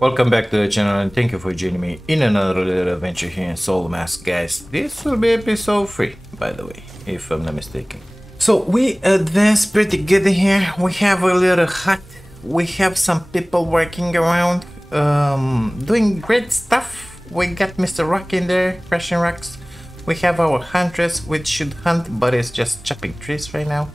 Welcome back to the channel and thank you for joining me in another little adventure here in Soulmask guys. This will be episode 3 by the way, if I'm not mistaken. So we advanced pretty good here. We have a little hut. We have some people working around, um, doing great stuff. We got Mr. Rock in there, crashing rocks. We have our huntress which should hunt but is just chopping trees right now.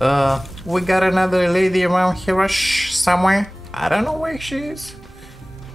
Uh, we got another lady around here somewhere. I don't know where she is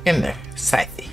in there, Scythe.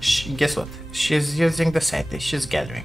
She, guess what? She's using the Scythe. She's gathering.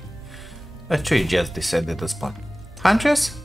A tree just decided to spawn. Huntress?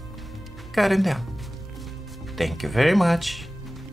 Cut him down. Thank you very much.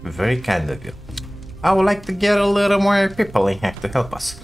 Very kind of you. I would like to get a little more people in here to help us.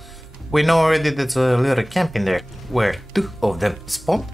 We know already there's a little camp in there where two of them spawn.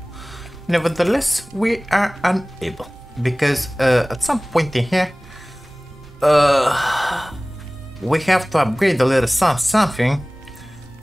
Nevertheless, we are unable because uh, at some point in here, uh, we have to upgrade a little some, something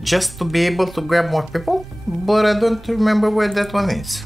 just to be able to grab more people, but I don't remember where that one is.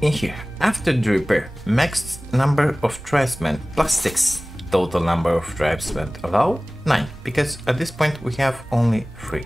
In here, after the repair, max number of tribesmen plus 6, total number of tribesmen allow 9, because at this point we have only 3.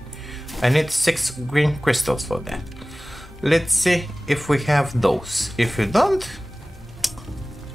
I need 6 green crystals for that. Let's see if we have those. If we don't,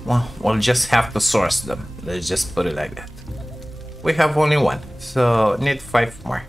well, we'll just have to source them. Let's just put it like that we have only one so need five more.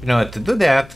You know to do that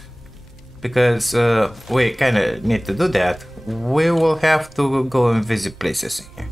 because uh, we kind of need to do that we will have to go and visit places in here.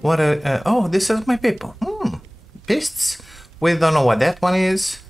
What a, uh, oh this is my people. Hmm beasts? We don't know what that one is.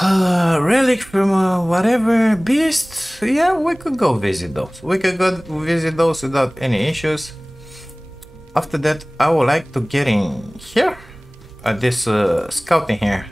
Uh, relic from uh, whatever beast? Yeah we could go visit those. We could go visit those without any issues. After that i would like to get in here uh, this uh, scout in here.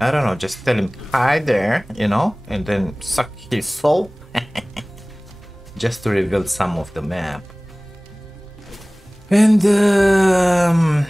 I don't know, just tell him hi there, you know, and then suck his soul. just to reveal some of the map. And um,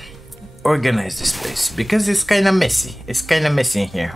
organize this place because it's kind of messy. It's kind of messy in here.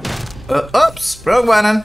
Uh, oops, wrong button.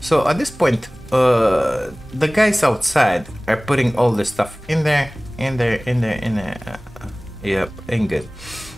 So at this point, uh, the guys outside are putting all the stuff in there, in there, in there, in there. Uh, yep, ain't good.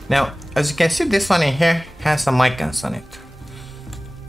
Now, as you can see, this one in here has some icons on it.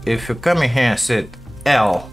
If you come in here and say L,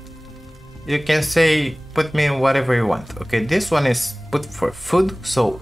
you can say put me whatever you want. Okay, this one is put for food, so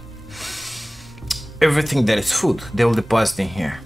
everything that is food, they will deposit in here.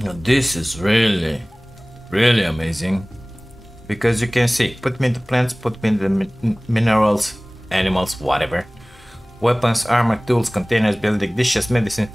Now this is really, really amazing because you can see, put me in the plants, put me in the mi minerals, animals, whatever. Weapons, armor, tools, containers, building, dishes, medicine.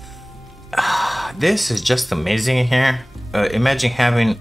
this is just amazing here. Uh, imagine having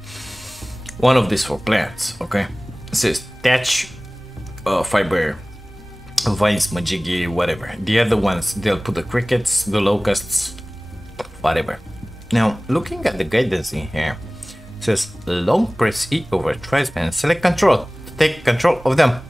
one of these for plants, okay? It says thatch, uh, fiber, vines, majigi, whatever. The other ones, they'll put the crickets, the locusts, whatever. Now, looking at the guidance in here, says long press E over tribesmen and select control to take control of them.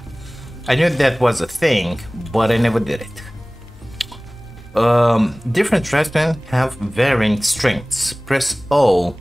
I knew that was a thing, but I never did it. Um, different tribesmen have varying strengths. Press O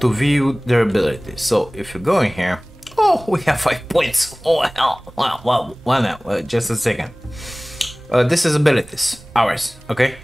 to view their abilities. So if you go in here, oh, we have five points. Oh hell! Wow, wow, wow! Just a second. Uh, this is abilities, ours. Okay.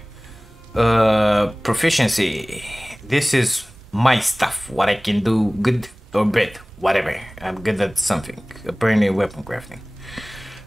Uh, proficiency. This is my stuff. What I can do, good or bad, whatever. I'm good at something. Apparently, weapon crafting.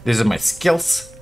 These are my skills,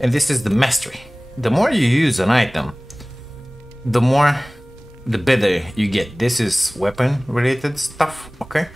and this is the mastery the more you use an item, the more, the better you get. This is weapon related stuff, okay?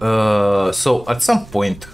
Uh, so at some point,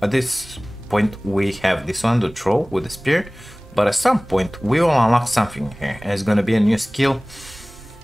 at this point we have this one to throw with the spear, but at some point we will unlock something here, and it's gonna be a new skill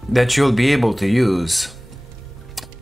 that you'll be able to use.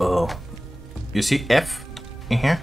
Uh, you see F in here?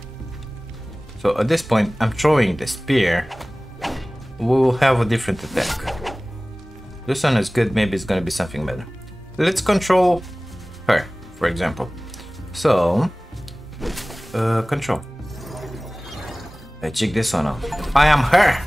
So at this point, I'm throwing the spear we will have a different attack. This one is good, maybe it's gonna be something better. Let's control her, for example. So, uh, control. I check this one out. I am her!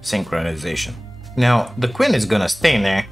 Synchronization. Now, the queen is gonna stay in there,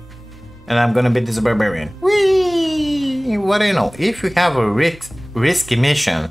and I'm gonna be this barbarian. Whee! What do you know? If you have a risk risky mission,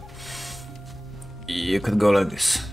you could go like this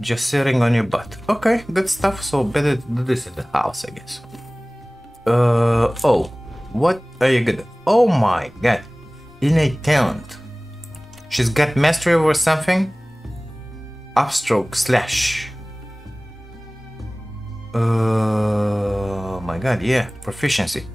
just sitting on your butt. Okay, good stuff. So better do this in the house, I guess. Uh, oh, what are you good at? Oh my god. Innate talent. She's got mastery over something? Upstroke slash. Oh my god, yeah, proficiency.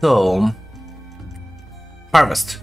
So, harvest,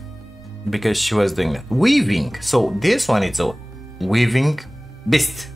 because she was doing that. Weaving, so this one is a weaving beast.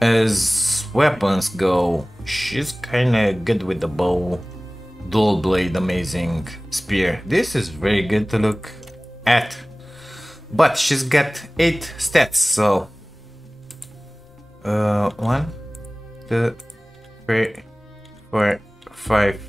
As weapons go, she's kinda good with the bow, dual blade, amazing spear. This is very good to look at, but she's got 8 stats, so... Uh, one, two, three, four, five.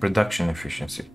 Production efficiency.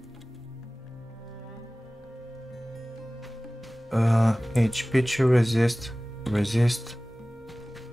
Uh, HP to resist, resist,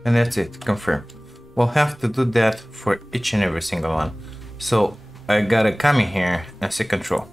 and that's it, confirm. We'll have to do that for each and every single one. So I gotta come in here and see control.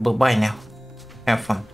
Bye bye now. Have fun.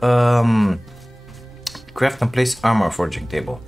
Um, craft and place armor forging table.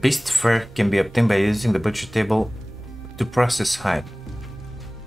Beast fur can be obtained by using the butcher table to process hide.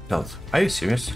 Belt. Are you serious?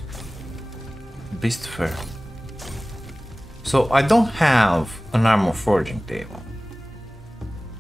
Beast fur. So I don't have an armor forging table.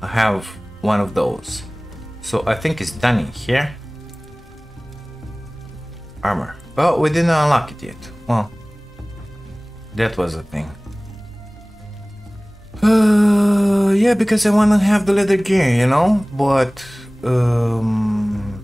I have one of those. So I think it's done in here. Armor. Well, we didn't unlock it yet. Well, that was a thing. Uh, yeah, because I want to have the leather gear, you know? But, um,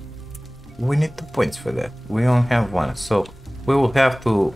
we need the points for that. We don't have one, so we will have to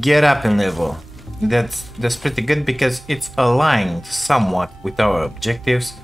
get up in level. That's, that's pretty good because it's aligned somewhat with our objectives.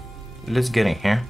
Let's get in here.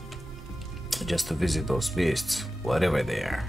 Just to visit those beasts, whatever they are.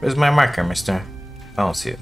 Where's my marker, mister? I don't see it.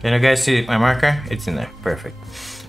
Can you guys see my marker? It's in there. Perfect.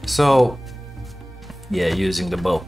So, yeah, using the bow.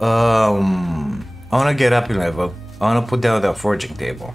Um, I want to get up in level. I want to put down the forging table.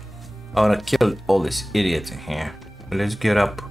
I want to kill all these idiots in here. Let's get up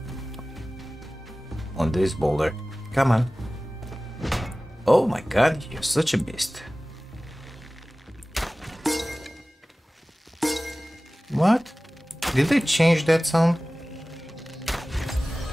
on this boulder. Come on. Oh my god, you're such a beast. What? Did they change that sound?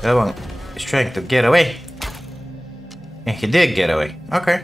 That one is trying to get away. And he did get away. Okay.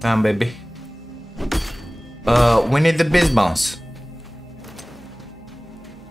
Come baby. Uh, we need the beast bounce.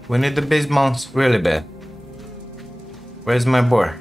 We need the beast bounce really bad. Where's my boar?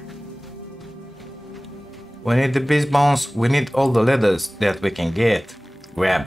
We need the beast bones, We need all the leathers that we can get. Grab.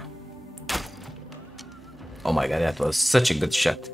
Oh my god, that was such a good shot.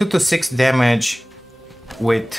2 to 6 damage with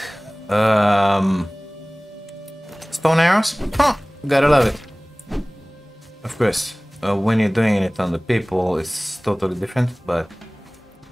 um, stone arrows? Huh, gotta love it. Of course, uh, when you're doing it on the people, it's totally different, but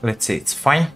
let's see, it's fine.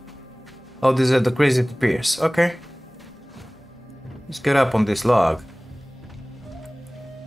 Oh, these are the crazy to. Okay. Let's get up on this log.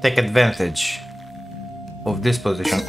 Take advantage of this position.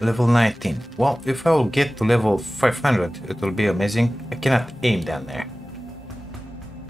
Level 19. Well, if I will get to level 500, it will be amazing. I cannot aim down there.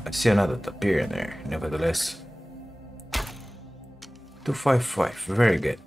I see another tapir in there, nevertheless. 255, very good.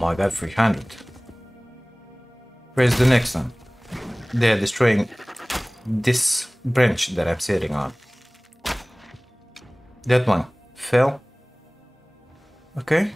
I got 300. Where's the next one? They're destroying this branch that I'm sitting on. That one fell. Okay.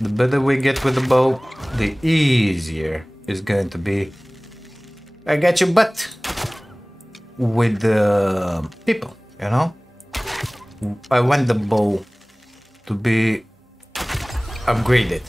The better we get with the bow, the easier it's going to be. I got your butt with the people, you know? I want the bow to be upgraded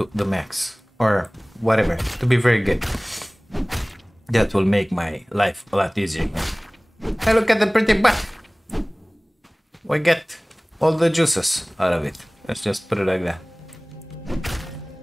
to the max or whatever, to be very good. That will make my life a lot easier. Hey, look at the pretty butt. We get all the juices out of it. Let's just put it like that.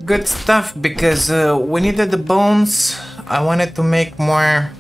Good stuff, because uh, we needed the bones. I wanted to make more...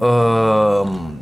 Um,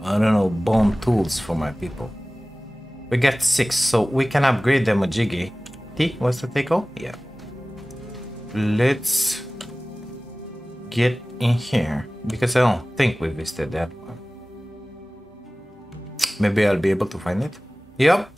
I don't know, bone tools for my people. We got six, so we can upgrade them a jiggy. T, what's the take Yeah. let's get in here because I don't think we visited that one. Maybe I'll be able to find it. Yep.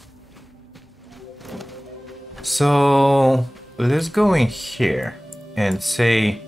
So let's go in here and say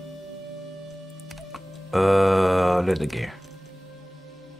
uh leather gear.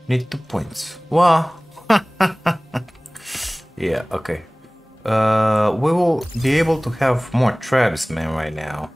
Need two points. Wow. yeah, okay. Uh, we will be able to have more tribesmen right now.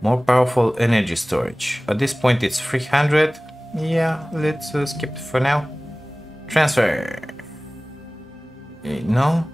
More powerful energy storage. At this point it's 300. Yeah, let's uh, skip for now. Transfer. Eh, no?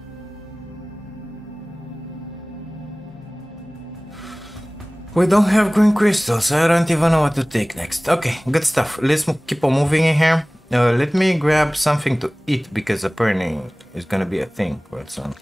We don't have green crystals, I don't even know what to take next. Okay, good stuff. Let's keep on moving in here. Uh, let me grab something to eat because apparently it's gonna be a thing quite soon.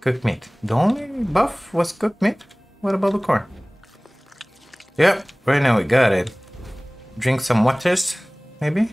Cooked meat. The only buff was cooked meat? What about the corn? Yep, right now we got it. Drink some waters, maybe?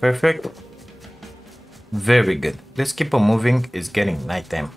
Perfect. Very good. Let's keep on moving. It's getting nighttime.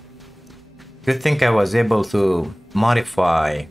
Good thing I was able to modify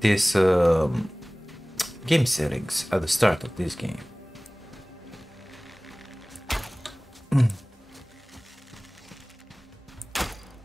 this um, game settings at the start of this game.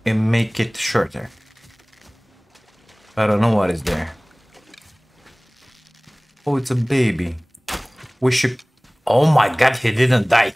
and make it shorter. I don't know what is there. Oh, it's a baby. We should... Oh my god, he didn't die.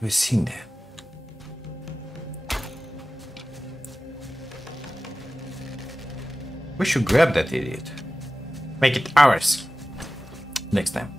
We've seen that. We should grab that idiot. Make it ours. Next time.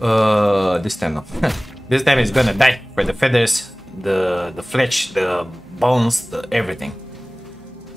Uh, this time no. this time he's gonna die for the feathers, the the flesh, the bones, the everything.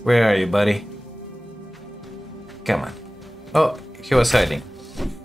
Where are you, buddy? Come on. Oh, he was hiding.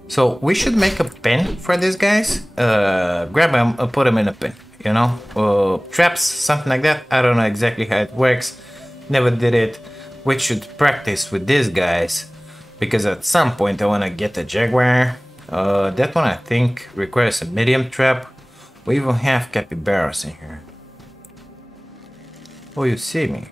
So we should make a pen for these guys. Uh, grab them, uh, put them in a pen. You know, uh, traps, something like that. I don't know exactly how it works. Never did it we should practice with these guys because at some point I want to get a Jaguar. Uh, that one I think requires a medium trap. We even have capybaras in here. Oh, you see me.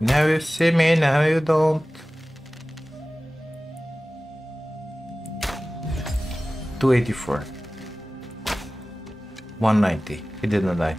Now you see me, now you don't. Two eighty four. One ninety. He didn't die.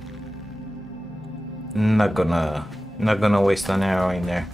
Not gonna not gonna waste an arrow in there.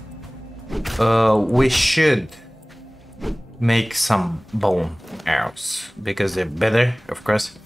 Uh, we should make some bone arrows because they're better, of course.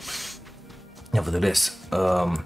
Nevertheless, um,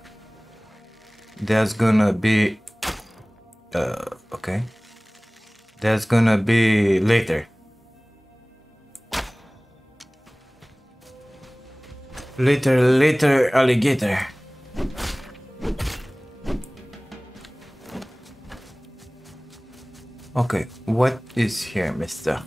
there's gonna be, uh, okay, there's gonna be later. Later, later, alligator. Okay, what is here, mister?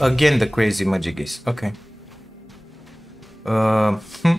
Again, the crazy Majigis. Okay. Uh, hmm.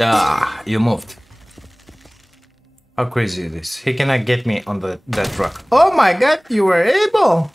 Ah, you moved. How crazy is this? He cannot get me on the that rock. Oh my god, you were able!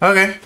Okay.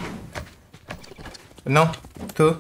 No, two,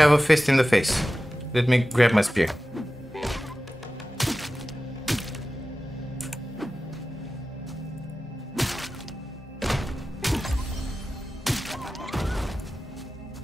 have a fist in the face. Let me grab my spear.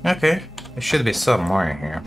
Okay, there should be some more in here.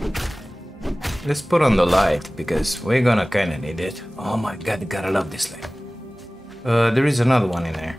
Let's put on the light, because we're gonna kinda need it. Oh my god, gotta love this light. Uh, there is another one in there.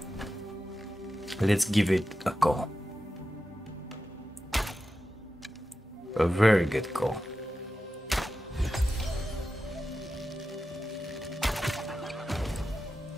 Let's give it a call. A very good call.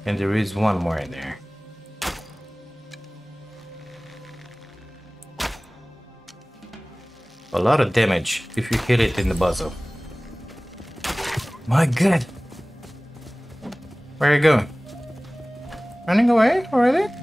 And there is one more in there. A lot of damage if you hit it in the muzzle. My god! Where are you going? Running away already?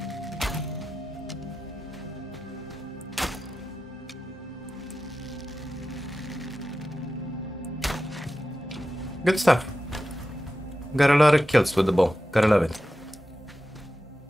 Good stuff. Got a lot of kills with the bow. Gotta love it.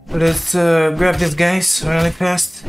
Let's uh, grab these guys really fast.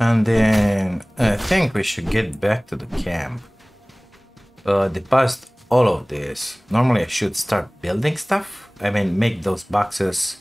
And then I think we should get back to the camp. Uh, deposit all of this. Normally I should start building stuff. I mean, make those boxes,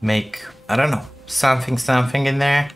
make, I don't know, something, something in there.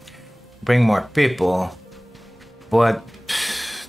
Bring more people. But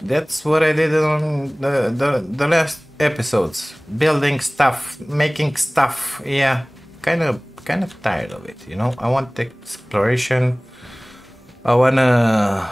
that's what I did on the, the, the last episodes. Building stuff, making stuff. Yeah, kind of, kind of tired of it, you know? I want exploration. I wanna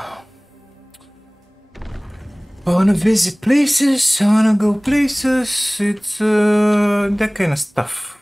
I wanna visit places, I wanna go places, it's uh, that kind of stuff.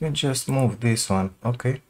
You just move this one, okay.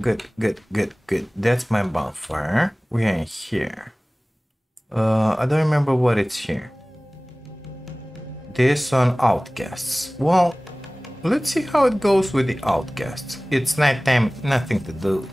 Good, good, good, good. That's my bonfire. We are here. Uh, I don't remember what it's here. This on outcasts. Well, let's see how it goes with the outcasts. It's nighttime, nothing to do.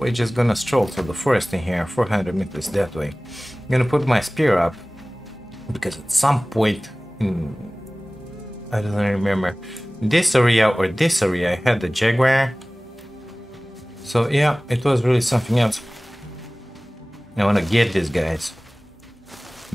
We're just gonna stroll through the forest in here, 400 meters that way. I'm gonna put my spear up, because at some point in... I don't remember, this area or this area I had the jaguar. So yeah, it was really something else. I wanna get these guys.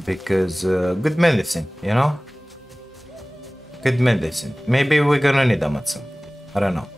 Because uh, good medicine, you know? Good medicine. Maybe we're gonna need them at some. I don't know.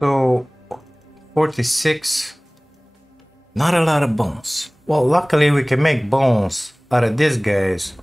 So 46 not a lot of bones. Well, luckily we can make bones out of these guys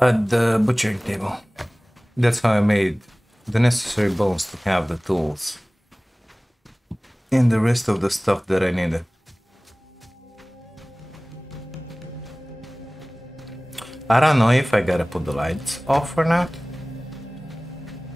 at the butchering table. That's how I made the necessary bones to have the tools. And the rest of the stuff that I needed. I don't know if I gotta put the lights off or not.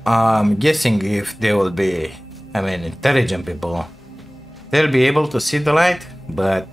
I'm guessing if they will be, I mean, intelligent people they'll be able to see the light, but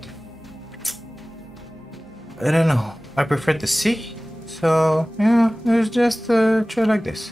I don't know. I prefer to see. So yeah, let's just uh, try like this.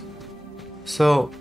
So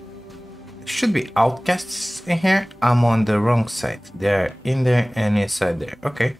should be outcasts in here. I'm on the wrong side. They're in there and inside there. Okay.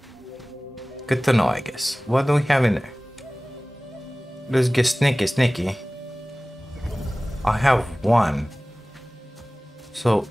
Good to know, I guess. What do we have in there? Let's get sneaky, sneaky. I have one. So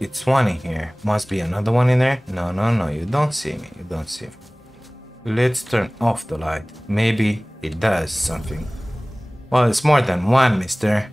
it's one in here. Must be another one in there. No, no, no. You don't see me. You don't see me. Let's turn off the light. Maybe it does something. Well, it's more than one, mister.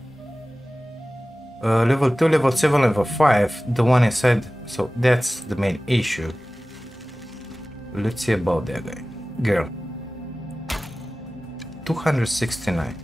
Uh, level 2, level 7, level 5. The one inside. So that's the main issue. Let's see about that guy. Girl. 269.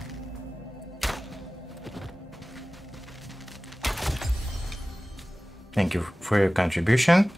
Thank you for your contribution.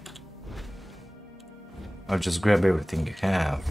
I'll just grab everything you have.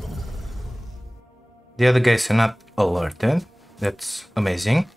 The other guys are not alerted. That's amazing.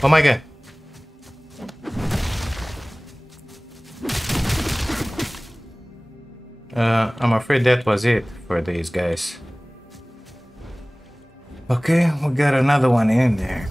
Oh my god. Uh, I'm afraid that was it for these guys. Okay, we got another one in there.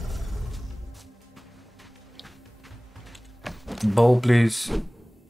Bow, please.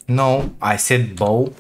No, I said bow.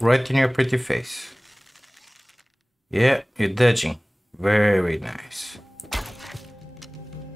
Right in your pretty face. Yeah, you're dodging. Very nice.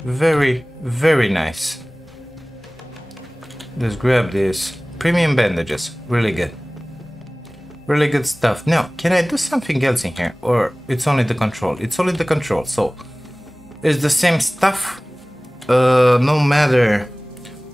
Very, very nice. Let's grab this. Premium bandages. Really good. Really good stuff. Now, can I do something else in here? Or it's only the control? It's only the control. So, it's the same stuff. Uh, no matter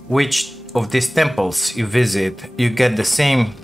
which of these temples you visit, you get the same...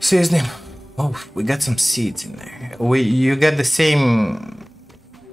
See his name. Oh, we got some seeds in there. We, you get the same...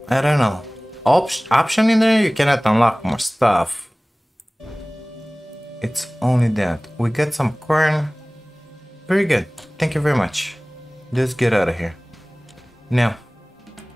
I don't know. Op option in there? You cannot unlock more stuff it's only that. We get some corn. Very good. Thank you very much. Let's get out of here. Now,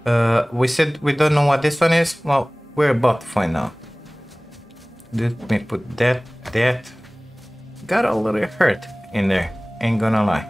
uh, we said we don't know what this one is. Well, we're about to find out. Let me put that, that. Got a little hurt in there. Ain't gonna lie.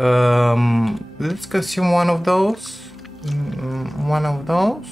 Um, let's consume one of those. Mm, one of those.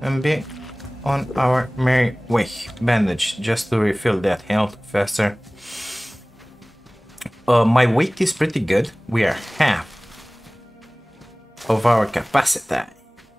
and be on our merry way. Bandage, just to refill that health faster. Uh, my weight is pretty good. We are half of our capacity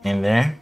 in there.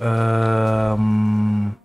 Um,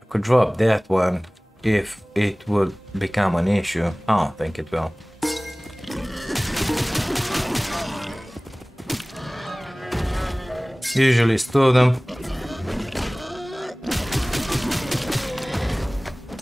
I could drop that one if it would become an issue. I don't think it will. Usually of them.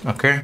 Okay.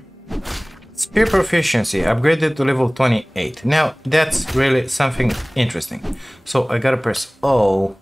Spear proficiency upgraded to level 28. Now that's really something interesting. So I gotta press O.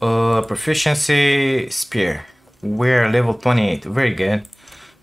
Uh, proficiency spear. We're level 28. Very good.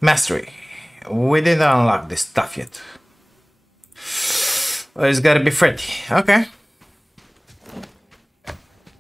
Mastery. We didn't unlock this stuff yet. It's gotta be Freddy. Okay.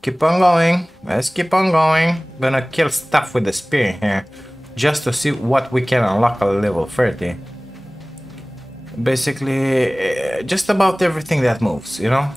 Keep on going. Let's keep on going. Gonna kill stuff with the spear here. Just to see what we can unlock at level 30. Basically, uh, just about everything that moves, you know?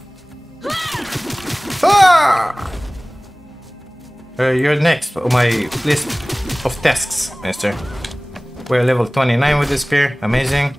Ah! Uh, you're next on my list of tasks, mister. We're level 29 with the spear. Amazing.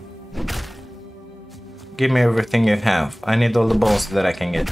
Give me everything you have. I need all the bones that I can get.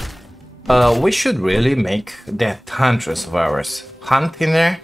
Uh, we should really make that huntress of ours hunt in there.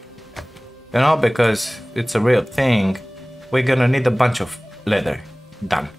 You know, because it's a real thing. We're gonna need a bunch of leather. Done.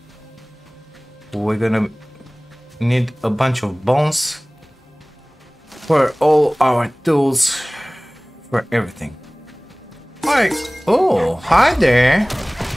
We're gonna need a bunch of bones for all our tools, for everything. Hi. Oh, hi there.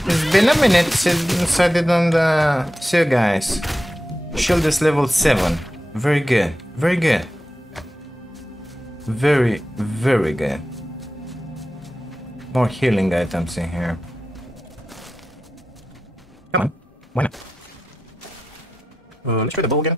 It's been a minute since I did on the... see you guys. Shield is level 7. Very good. Very good. Very, very good. More healing items in here. Come on. Why not? Uh, let's try the bow again.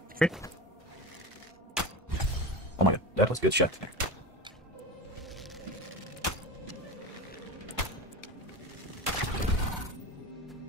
Oh my god, that was a good shot.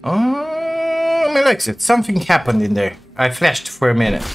Oh, my legs, it. Something happened in there. I flashed for a minute.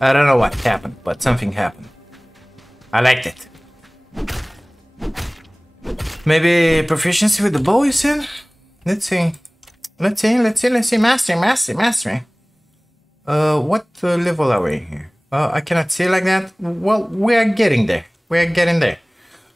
I don't know what happened, but something happened. I liked it. Maybe proficiency with the bow, you said? Let's see. Let's see, let's see, let's see. Mastery, mastery, mastery. Uh, what uh, level are we here? Uh, I cannot see like that. Well, we are getting there. We are getting there.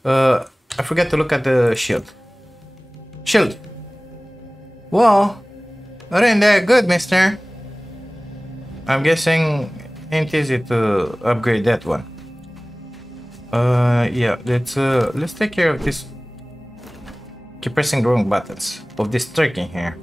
Uh, I forgot to look at the shield. Shield. Well, not in that good, mister. I'm guessing ain't easy to upgrade that one. Uh, yeah, let's, uh, let's take care of this. Keep pressing the wrong buttons of this turkey here.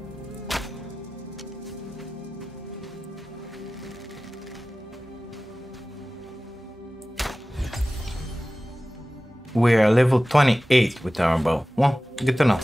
We are level 28 with our bow. Well, good to know.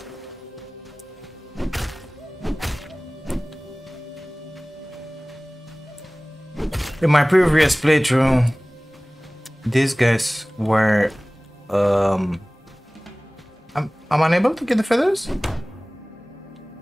In my previous playthrough, these guys were... Um, I'm, I'm unable to get the feathers?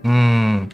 Hmm.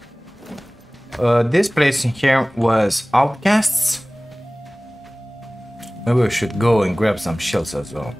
Uh, this place in here was outcasts. Maybe we should go and grab some shells as well.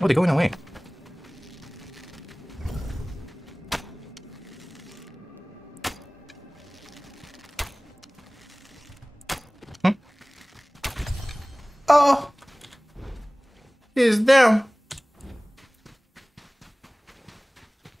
Oh, they're going away. Hmm? Oh! He's down.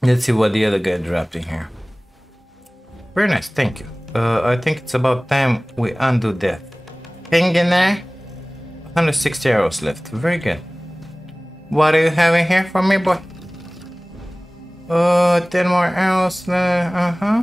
Let's see what the other guy dropped in here. Very nice, thank you. Uh, I think it's about time we undo that. Ping in there. 160 arrows left. Very good. What are you having here for me, boy? Uh, 10 more arrows. Uh huh.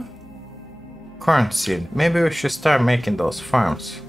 Corn seed. Maybe we should start making those farms.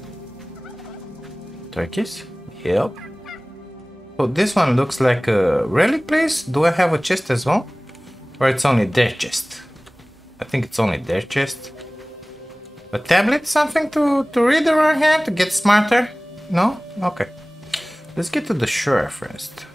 Turkeys? Yep. Oh, this one looks like a relic place. Do I have a chest as well? Or it's only their chest? I think it's only their chest. A tablet? Something to, to read around here to get smarter? No? Okay. Let's get to the shore first.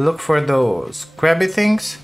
Look for those crabby things.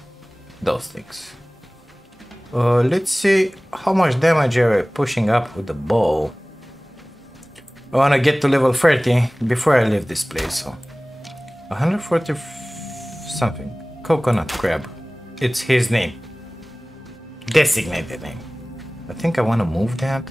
Those things. Uh, let's see how much damage are we pushing up with the bow. I wanna get to level 30 before I leave this place, so... 140 something. Coconut crab. It's his name. Designated name. I think I wanna move that.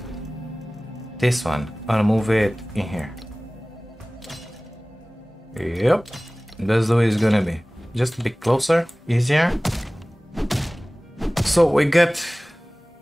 This one. I wanna move it in here. Yep. That's the way it's gonna be. Just a bit closer, easier. So we get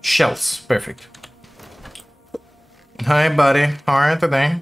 shells. Perfect. Hi, buddy. How are you today?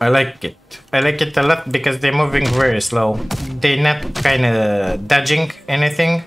I like it. I like it a lot because they're moving very slow. They're not kind of dodging anything.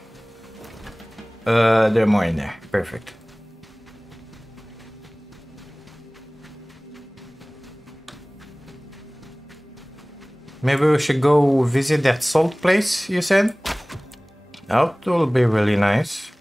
Uh, they're more in there. Perfect. Maybe we should go visit that salt place you said? That will be really nice.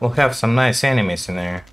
We'll have some nice enemies in there.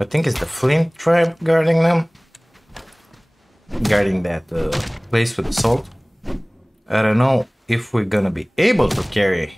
I think it's the Flint tribe guarding them. Guarding that uh, place with the salt. I don't know if we're gonna be able to carry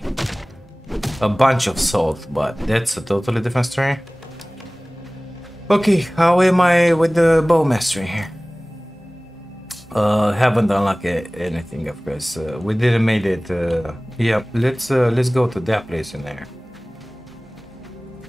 a bunch of salt, but that's a totally different story. Okay, how am I with the bow mastery here? Uh, haven't unlocked anything, of course. Uh, we didn't made it. Uh, yeah, let's uh, let's go to that place in there.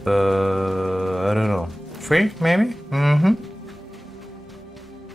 Uh, I don't know. Free, maybe? Mm-hmm.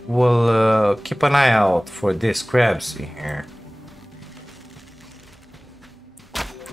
We'll uh, keep an eye out for these crabs in here.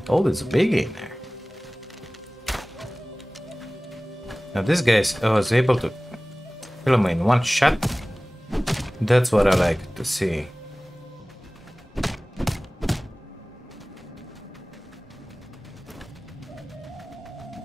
Oh, there's a big in there. Now this guy was uh, able to kill him in one shot. That's what I like to see.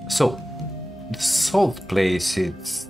So, the salt place, it's...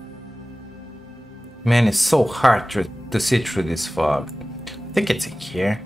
Man, it's so hard to, to see through this fog. I think it's in here.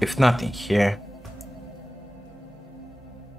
If not in here.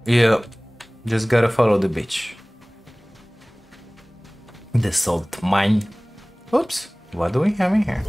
Yeah, just gotta follow the beach. The salt mine. Oops, what do we have in here?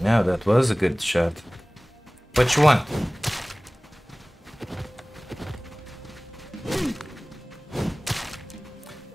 Now that was a good shot. What you want?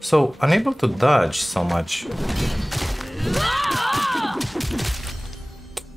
So, unable to dodge so much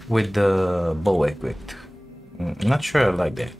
with the bow equipped. Mm, not sure I like that.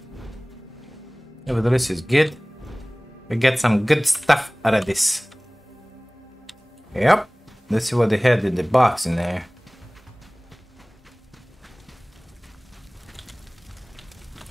Nevertheless, it's good. We get some good stuff out of this. Yep. Let's see what they had in the box in there.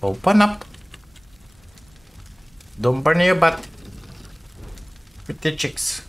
Open up. Don't burn your butt. Pretty chicks.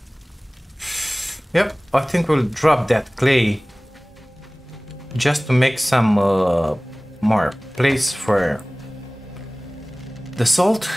Yep, I think we'll drop that clay just to make some uh, more place for the salt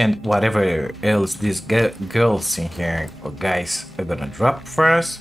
and whatever else these girls in here or guys are gonna drop for us.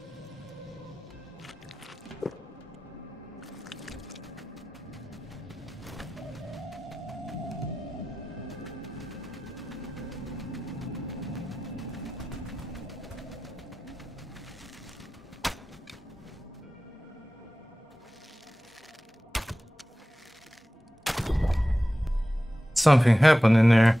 Something happened in there.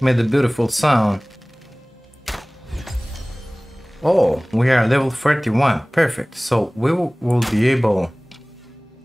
Made a beautiful sound. Oh, we are level 31. Perfect. So we will, be able...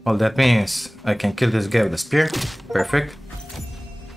Well, that means I can kill this guy with a spear. Perfect.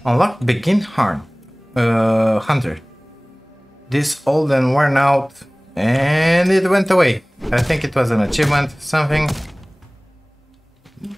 Unlock Begin Harm. Uh, Hunter. This old and worn out. And it went away. I think it was an achievement, something.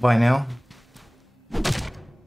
By now.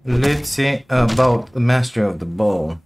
Let's see about the master of the bow.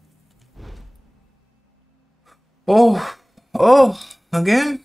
Oh, oh, again?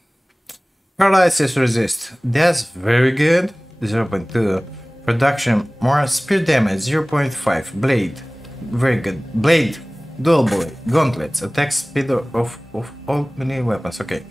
Paralysis resist. That's very good. 0 0.2. Production, more spear damage, 0.5. Blade, very good. Blade, dual blade, gauntlets, attack speed of, of all melee weapons. Okay.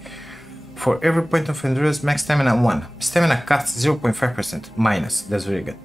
For every point of endurance, max stamina 1. Stamina cost 0.5%. Minus, that's very good.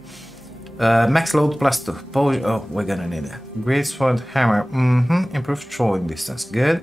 Uh, max load plus 2. Polish, oh, we're gonna need that. Great sword hammer. Mm-hmm. Improved throwing distance. Good.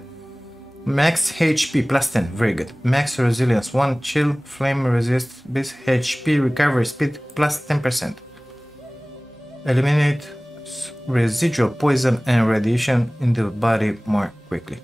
Max HP plus 10. Very good. Max resilience 1. Chill. Flame resist. Base HP recovery speed plus 10%. Eliminate residual poison and radiation in the body more quickly.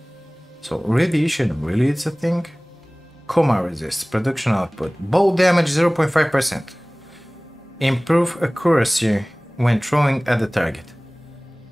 So radiation really is a thing? Coma resist. Production output. Bow damage 0.5%. Improve accuracy when throwing at the target.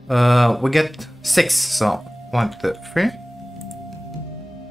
Uh, we get six, so one, two, three.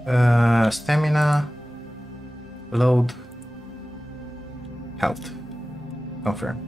Uh, stamina, load, health. Confirm.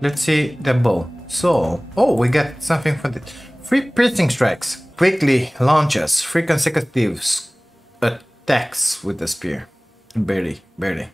Let's see the bow. So, oh, we got something for this. Free piercing strikes. Quickly launches. Three consecutive attacks with the spear. Barely, barely.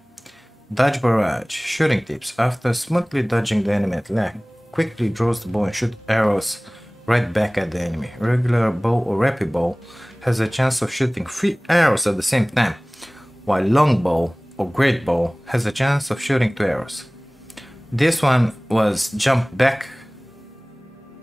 Dodge barrage, shooting tips. After smoothly dodging the enemy at lag, quickly draws the bow and shoot arrows right back at the enemy. Regular bow or rapid bow has a chance of shooting three arrows at the same time, while long bow or great bow has a chance of shooting two arrows. This one was jump back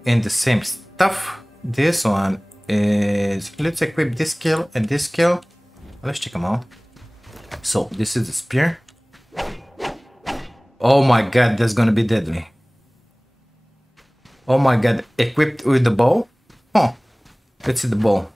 in the same stuff. This one is let's equip this skill and this skill. Let's check them out. So this is the spear. Oh my god, that's gonna be deadly. Oh my god, equipped with the bow? Huh. Let's see the bow.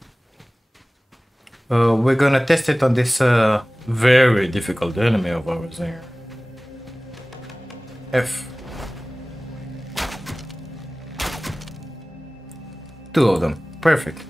Uh, we're gonna test it on this uh, very difficult enemy of ours here. F. Two of them. Perfect.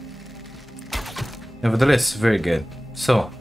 Nevertheless, very good. So,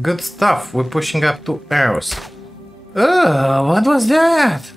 Good stuff. We're pushing up two arrows. Ugh, what was that?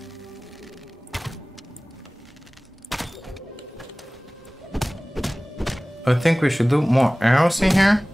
I think we should do more arrows in here.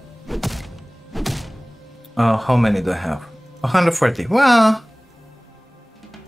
Uh, how many do I have? 140. Well,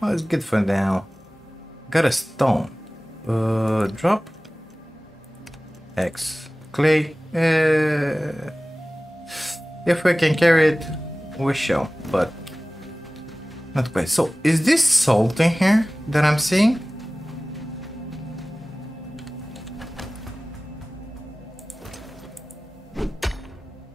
well it's good for now. Got a stone. Uh, drop. X. Clay. Uh, if we can carry it, we shall, but not quite. So, is this salt in here that I'm seeing?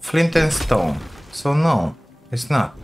Flint and stone. So no, it's not.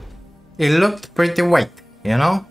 It looked pretty white, you know?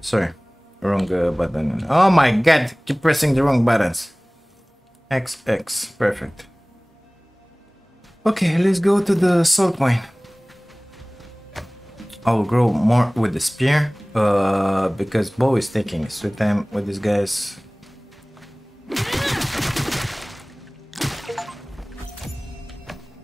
Sorry, wrong uh, button. Oh my god, keep pressing the wrong buttons. XX, perfect. Okay, let's go to the salt mine. I'll grow more with the spear, uh, because bow is taking sweet time with these guys.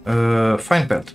Uh, fine pelt.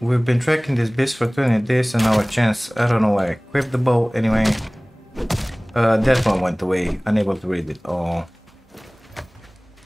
We've been tracking this beast for 20 days and our chance. I don't know why. Equip the bow anyway. Uh, that one went away. Unable to read it. Oh.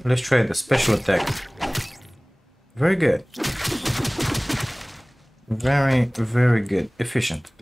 Let's try the special attack. Very good. Very, very good. Efficient.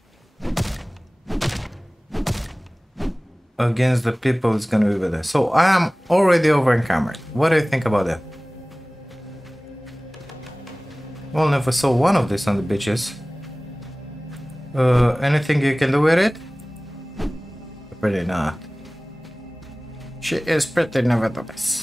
Against the people it's gonna be better. So I am already over in encumbered. What do you think about that? Well, never saw one of these on the beaches. Uh, anything you can do with it? Pretty not. She is pretty nevertheless.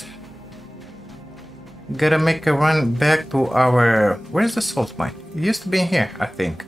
Gotta make a run back to our... Where's the salt mine? It used to be in here, I think.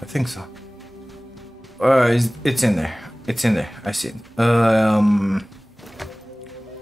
I think so. Uh, it's, in there. It's in there. I see it. Um,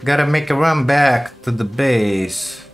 gotta make a run back to the base.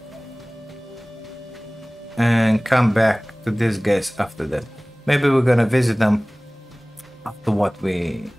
And come back to these guys after that. Maybe we're gonna visit them after what we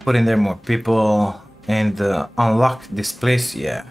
put in there more people and uh, unlock this place? Yeah.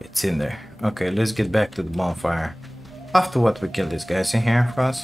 It's in there. Okay let's get back to the bonfire. After what we kill these guys in here for us?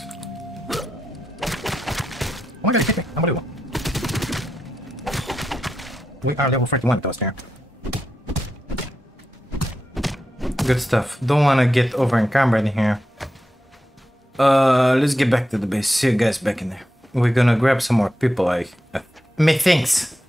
Oh my god hit me. We are level 31 those there good stuff. Don't want to get over encumbered in here. Uh, let's get back to the base. See you guys back in there. We're gonna grab some more people. I, methinks.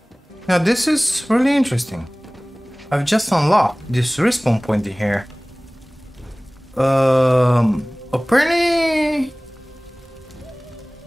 Now this is really interesting. I've just unlocked this respawn point in here. Um, apparently,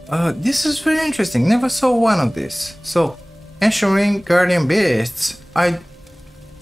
uh, this is very interesting. Never saw one of these. So, Ancient Guardian Beasts. I,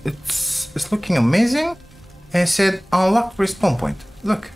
it's it's looking amazing. And said unlock respawn point. Look.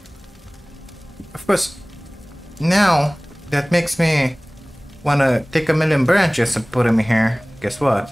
Of course, now that makes me wanna take a million branches and put them here. Guess what?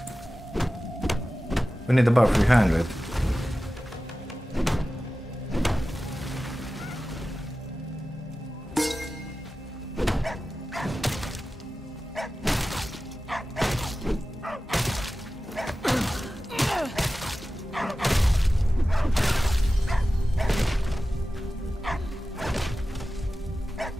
We need about 300.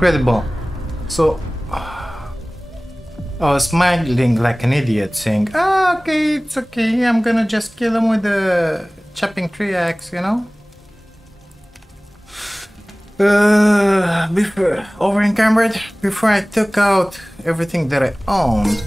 Incredible. So, I was smiling like an idiot, saying, oh, okay, it's okay, I'm gonna just kill him with the chopping tree axe, you know? Uh, before, over encumbered, before I took out everything that I owned,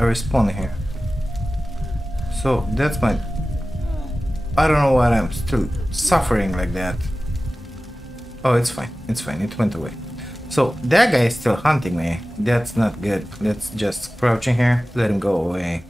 I respawned here. So, that's my... I don't know why I'm still suffering like that. Oh, it's fine. It's fine. It went away. So that guy is still hunting me. That's not good. Let's just crouch in here. Let him go away.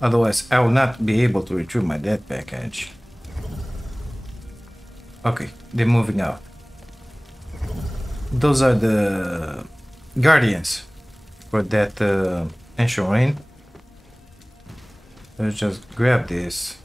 Otherwise, I will not be able to retrieve my dead package. Okay, they're moving out. Those are the guardians for that uh, ancient rain. Let's just grab this.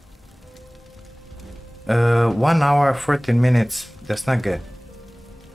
Uh, one hour, 14 minutes. That's not good.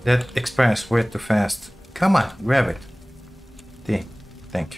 That experience way too fast. Come on, grab it. D, thank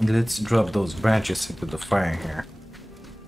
you. Let's drop those branches into the fire here.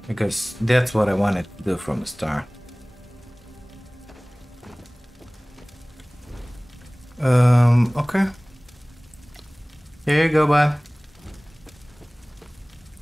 Because that's what I wanted to do from the start. Um, okay. Here you go, bud.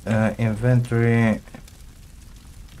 Uh, inventory,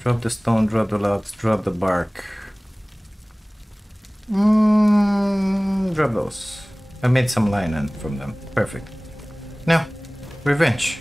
Drop the stone, drop the logs, drop the bark. Mm, drop those. I made some linen from them. Perfect. Now, revenge.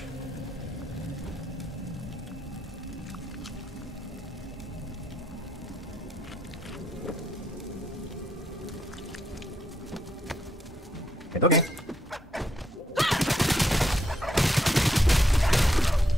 Okay.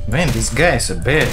Man, this guy is a bit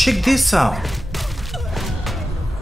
check this out.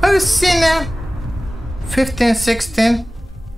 Have you seen that? 15, 16,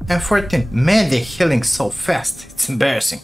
and 14. Man, they're healing so fast. It's embarrassing.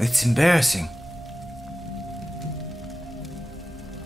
It's embarrassing.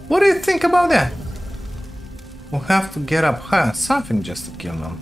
What do you think about that? We'll have to get up high something just to kill them.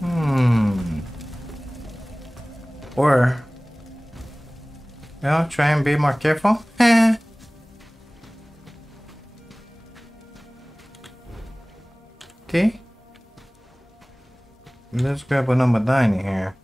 Hmm. Or well, try and be more careful. Eh. okay. Let's grab a number 9 here.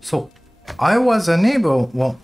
So, I was unable... Well,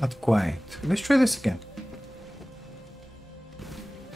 not quite. Let's try this again.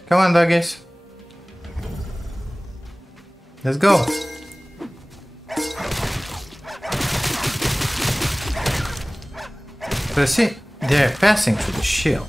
Come on, doggies. Let's go. But see, they're passing through the shield.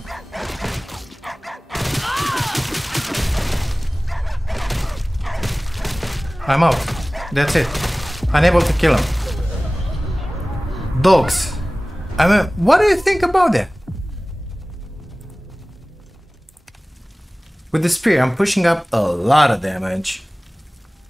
I'm out. That's it. Unable to kill him. Dogs. I mean, what do you think about that? With the spear, I'm pushing up a lot of damage,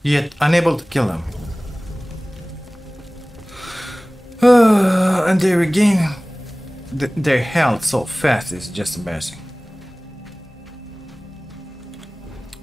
yet unable to kill them. and they regain th their health so fast is just embarrassing.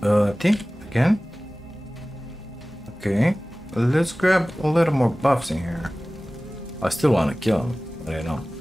Uh, T again. Okay, let's grab a little more buffs in here. I still want to kill him, but I know.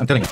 I'm telling you.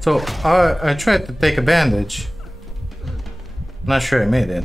So I, I tried to take a bandage. Not sure I made it.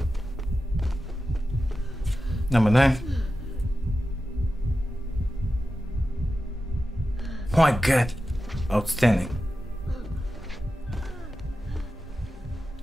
Number nine. Oh my god. Outstanding.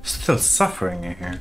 Still suffering in here.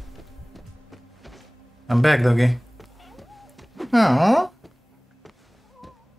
I'm back, doggy. Oh.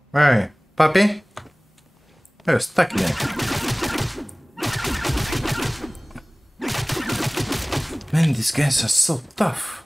Where are you? Puppy? You're stuck there. Man, these guys are so tough.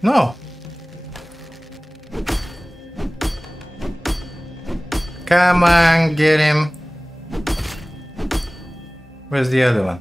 No. Come on, get him. Where's the other one?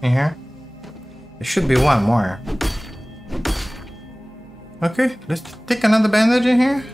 In here? There should be one more. Okay, let's take another bandage in here.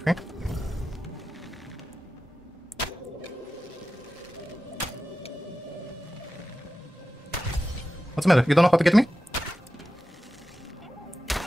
Okay. What's the matter? You don't know how to get me?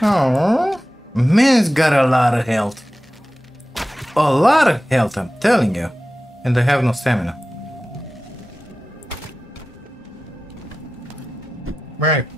Oh, man's got a lot of health. A lot of health, I'm telling you. And I have no stamina. You?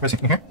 Where's he? Here?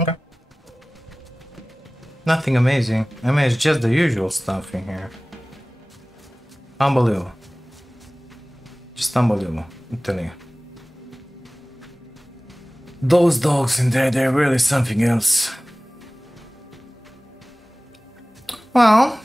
Okay. Nothing amazing. I mean, it's just the usual stuff in here. Unbelievable. Just unbelievable. I'm telling you. Those dogs in there, they're really something else. Well,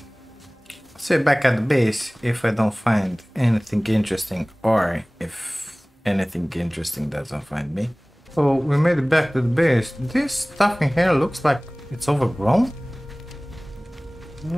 sit back at the base if I don't find anything interesting or if anything interesting doesn't find me. So we made it back to the base. This stuff in here looks like it's overgrown.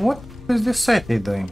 What is this site doing?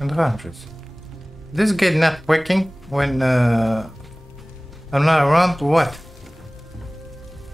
And hundreds. This gate not working when uh, I'm not around? What?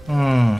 Hmm.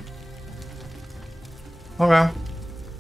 Okay.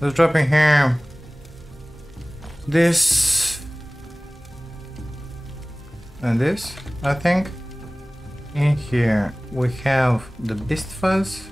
Let's drop in here. This. And this, I think. In here we have the beast fuzz,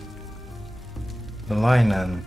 the linen.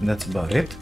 That's about it.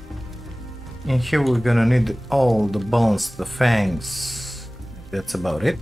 In here we're gonna need all the bones, the fangs. That's about it.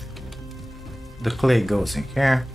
The clay goes in here.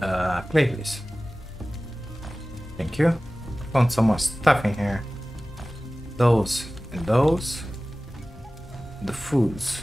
Uh, clay please. Thank you. Found some more stuff in here. Those and those. The foods.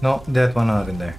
No, that one not in there.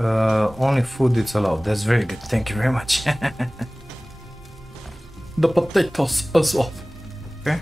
Uh, only food is allowed. That's very good. Thank you very much. the potatoes as well. Okay.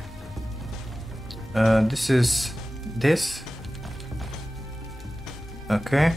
Uh, this is this. Okay.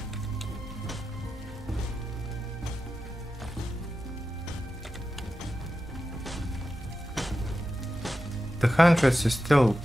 The huntress is still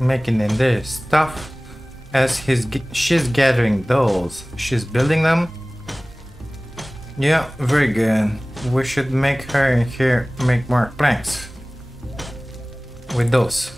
making in there stuff as he's she's gathering those. She's building them. Yeah, very good. We should make her in here make more planks with those.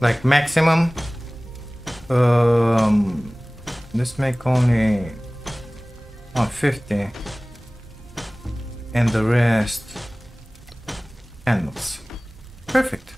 Like maximum. Um, let's make only 150 and the rest handles. Perfect.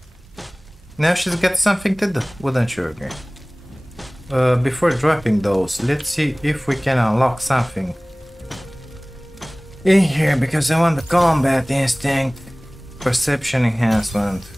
Now she's got something to do, wouldn't you agree? Uh, before dropping those, let's see if we can unlock something in here because I want the combat instinct, perception enhancement,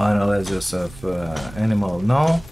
analysis of uh, animal, no,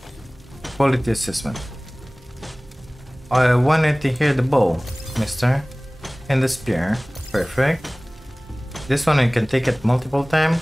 quality assessment. I wanted to hear the bow, mister, and the spear, perfect. This one I can take it multiple time,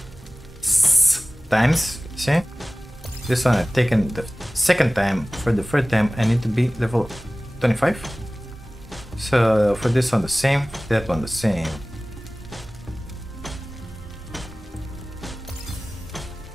times, see? This one I've taken the second time, for the third time I need to be level 25. So for this one the same, that one the same.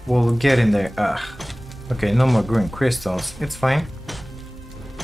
We'll get in there. Ah, okay, no more green crystals. It's fine.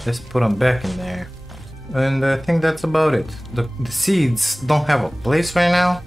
Let's put them back in there. And I think that's about it. The, the seeds don't have a place right now.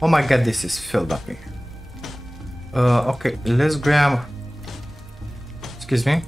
Oh my god, this is filled up here. Uh, okay, let's grab... Excuse me.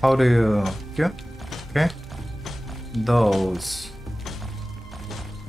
How do you... Okay. Those.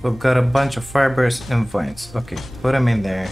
We've got a bunch of fibers and vines. Okay, put them in there.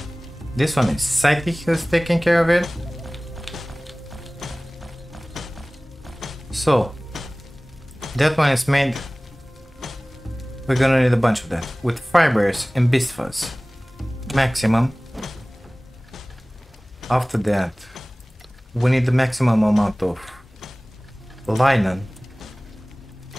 This one is Psyche who's taking care of it. So, that one is made. We're gonna need a bunch of that with fibers and beast fuzz. Maximum. After that, we need the maximum amount of linen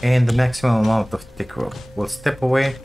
and the maximum amount of thick. We'll step away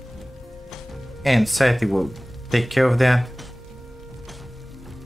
and Sati will take care of that.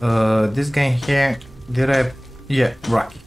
Uh, this guy here, did I? Yeah, Rocky.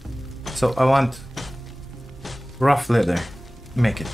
So I want rough leather. Make it.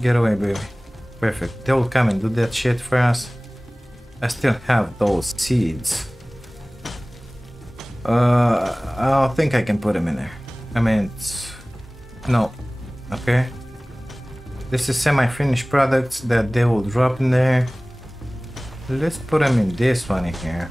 Get away, baby. Perfect. They will come and do that shit for us. I still have those seeds. Uh, I think I can put them in there. I mean, no. Okay. This is semi-finished products that they will drop in there. Let's put them in this one in here.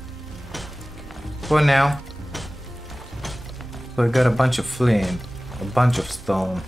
For now. So we got a bunch of flint, a bunch of stone,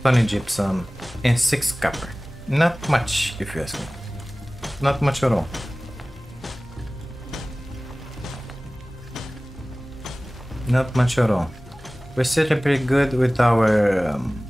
20 gypsum, and 6 copper. Not much, if you ask me. Not much at all. Not much at all. We're sitting pretty good with our um,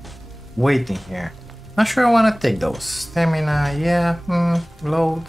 waiting here. Not sure I want to take those. Stamina, yeah, mm, load.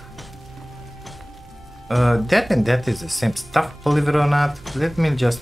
Uh, that and that is the same stuff, believe it or not. Let me just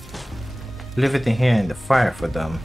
leave it in here in the fire for them.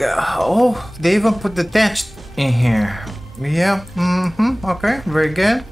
Oh, they even put the thatch in here. Yeah, mm-hmm, okay, very good.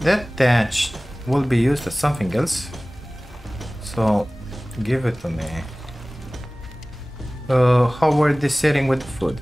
That thatch will be used as something else. So, give it to me. Uh, how were they sitting with food?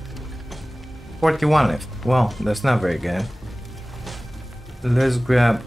41 left. Well, that's not very good. Let's grab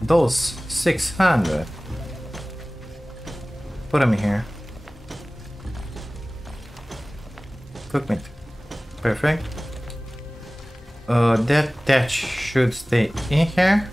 those 600. Put them here. Cook meat. Perfect. Uh, that thatch should stay in here.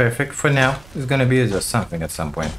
Perfect for now. It's gonna be just something at some point.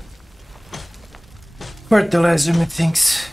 Fertilizer methinks.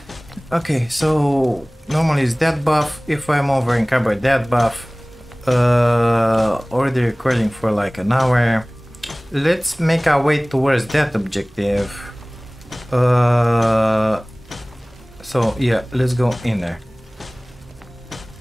Okay, so normally it's that buff. If I'm over in carbide that buff, uh, already recording for like an hour. Let's make our way towards that objective. Uh, so yeah, let's go in there.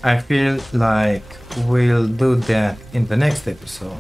I feel like we'll do that in the next episode.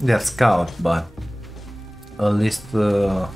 That scout, but at least uh,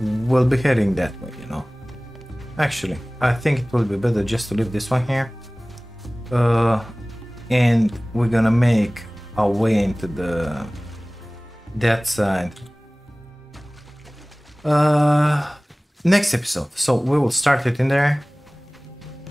we'll be heading that way, you know. Actually, I think it will be better just to leave this one here. Uh, and we're gonna make our way into the that side. Uh, next episode. So we will start it in there.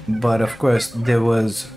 But of course there was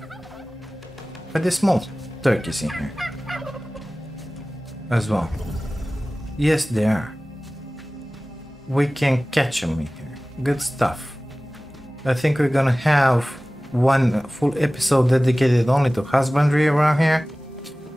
a small turkeys in here as well. Yes, they are. We can catch them in here. Good stuff. I think we're gonna have one full episode dedicated only to husbandry around here.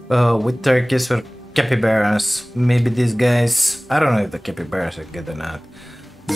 Uh, with turkeys or capybaras. Maybe these guys, I don't know if the capybaras are good or not.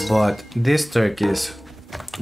But these turkeys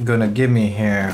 gonna give me here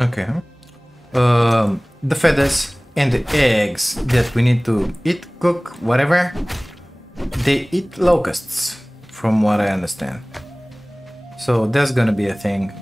Okay. Um, the feathers and the eggs that we need to eat, cook, whatever, they eat locusts, from what I understand. So that's gonna be a thing.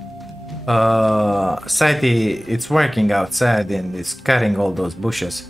Uh, Saiti, it's working outside and it's cutting all those bushes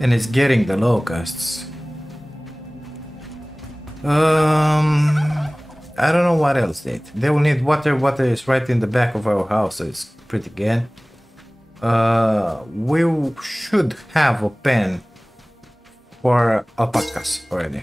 and it's getting the locusts. Um, I don't know what else they They will need water. Water is right in the back of our house, so it's pretty good. Uh, we should have a pen for alpacas already.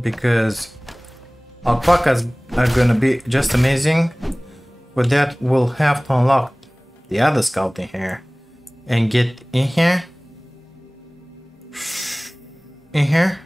because alpacas are gonna be just amazing. For that, we'll have to unlock the other scout in here and get in here. In here,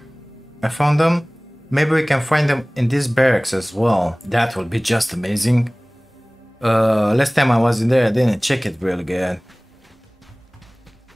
I found them. Maybe we can find them in these barracks as well. That would be just amazing. Uh, last time I was in there, I didn't check it really good.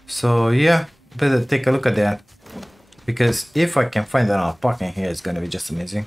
So yeah, better take a look at that. Because if I can find an alpaca in here, it's gonna be just amazing.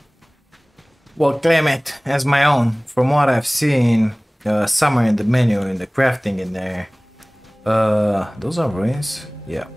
Well, claim it as my own. From what I've seen, uh, somewhere in the menu, in the crafting in there. Uh, those are ruins? Yeah.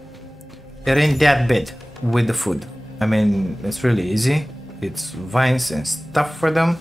It ain't that bad with the food. I mean, it's really easy. It's vines and stuff for them.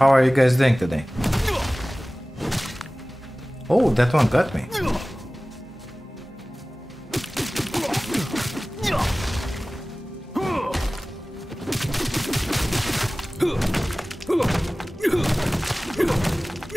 How are you guys doing today? Oh, that one got me.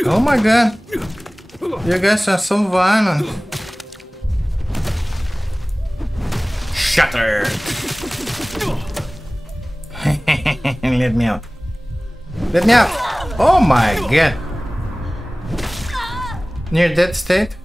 Oh my god. You guys are so violent. Shattered. Let me out. Let me out. Oh my god. Near dead state?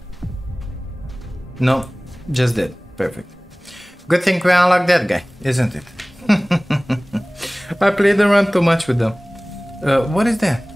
No, just dead. Perfect. Good thing we unlocked that guy, isn't it? I played around too much with them. Uh, what is that?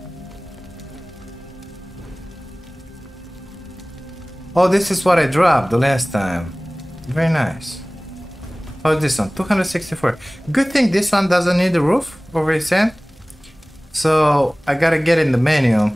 Oh, this is what I dropped the last time. Very nice. How's this one? 264. Good thing this one doesn't need a roof over his head. So I gotta get in the menu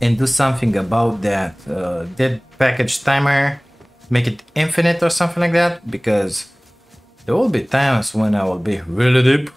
and do something about that uh, dead package timer. Make it infinite or something like that because there will be times when I will be really deep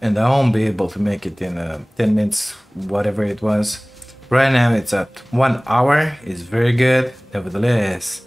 and I won't be able to make it in uh, 10 minutes, whatever it was. Right now it's at one hour, it's very good. Nevertheless,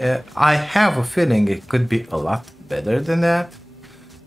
uh, I have a feeling it could be a lot better than that.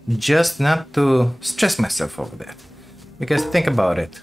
Just not to stress myself over that. Because think about it.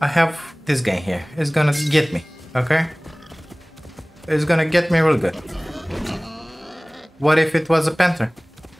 I have this guy here. It's gonna get me, okay? It's gonna get me real good. What if it was a panther?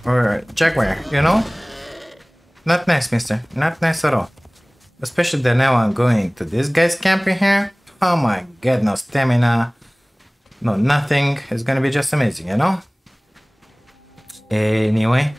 Or a jaguar, you know? Not nice, mister. Not nice at all. Especially that now I'm going to this guy's camp here. Oh my god, no stamina. No nothing. It's gonna be just amazing, you know? Anyway.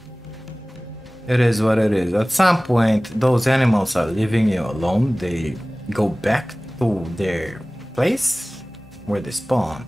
It is what it is. At some point, those animals are leaving you alone. They go back to their place where they spawned.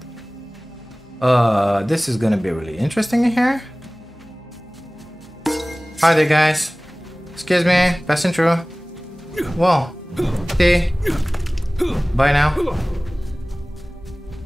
Uh, this is gonna be really interesting in here. Hi there, guys. Excuse me, passing through. Well, see. Bye now.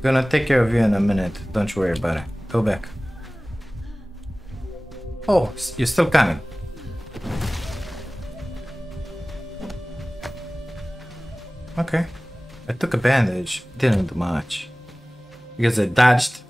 Gonna take care of you in a minute. Don't you worry about it. Go back. Oh, you're still coming. Okay. I took a bandage. Didn't do much. Because I dodged.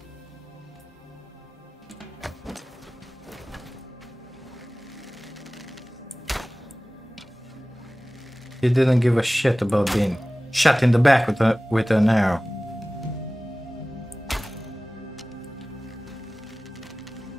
He didn't give a shit about being shot in the back with a with an arrow.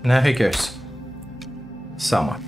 Now he cares. Somewhat.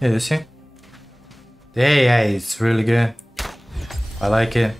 Yeah, you see? Yeah, yeah, it's really good. I like it.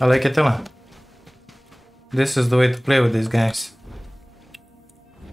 I like it a lot. This is the way to play with these guys.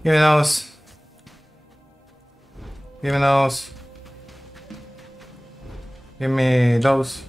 Give me those. Give me those. Give me those.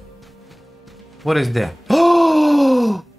What is that? Oh!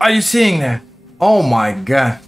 Are you seeing that? Oh my god.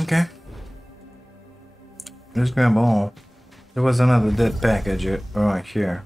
Okay. Let's grab all. There was another dead package right here.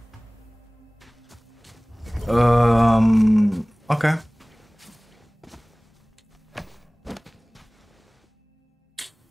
Um, okay.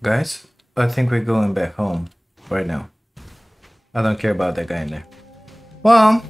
Guys, I think we're going back home right now. I don't care about that guy in there. Well,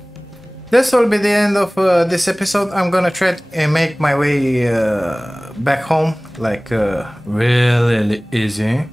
this will be the end of uh, this episode. I'm gonna try and make my way uh, back home, like uh, really easy.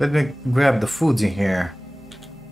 Let me grab the foods in here.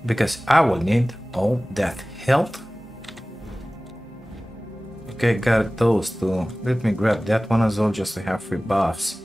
because I will need all that health. Okay, got those two. Let me grab that one as well just to have free buffs.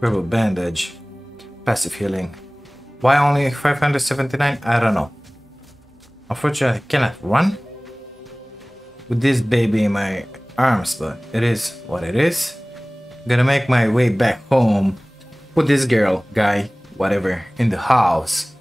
Grab a bandage. Passive healing. Why only 579? I don't know. Unfortunately, I cannot run with this baby in my arms, but it is what it is. Gonna make my way back home with this girl, guy, whatever, in the house.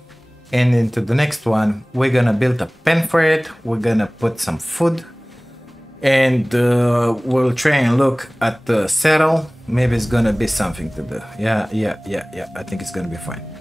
And into the next one, we're gonna build a pen for it. We're gonna put some food and uh, we'll try and look at the saddle. Maybe it's gonna be something to do. Yeah, yeah, yeah, yeah. I think it's gonna be fine.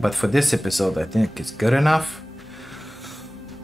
But for this episode, I think it's good enough.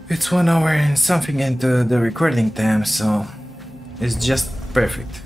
It's one hour and something into the recording time, so it's just perfect.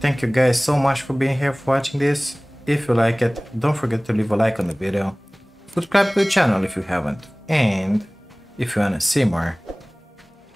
Thank you guys so much for being here for watching this. If you like it, don't forget to leave a like on the video. Subscribe to the channel if you haven't. And if you wanna see more,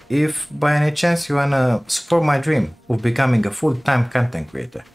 if by any chance you wanna support my dream of becoming a full-time content creator,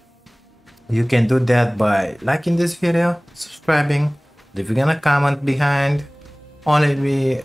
you can do that by liking this video, subscribing, leaving a comment behind, only me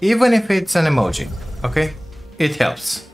even if it's an emoji okay? It helps.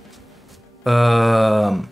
Um,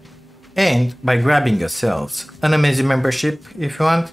and by grabbing yourselves an amazing membership if you want.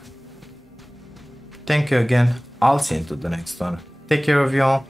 Thank you again. I'll see you to the next one. Take care of y'all